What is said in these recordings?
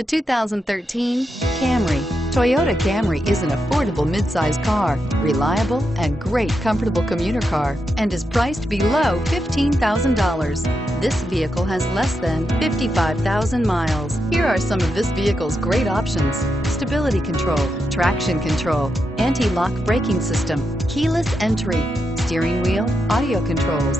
The 2013 Camry. Toyota Camry is an affordable midsize car, reliable and great comfortable commuter car, and is priced below $15,000. This vehicle has less than 55,000 miles. Here are some of this vehicle's great options. Stability control, traction control, anti-lock braking system, keyless entry, steering wheel, audio controls,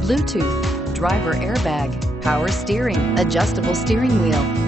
Bluetooth, driver airbag, power steering, adjustable steering wheel,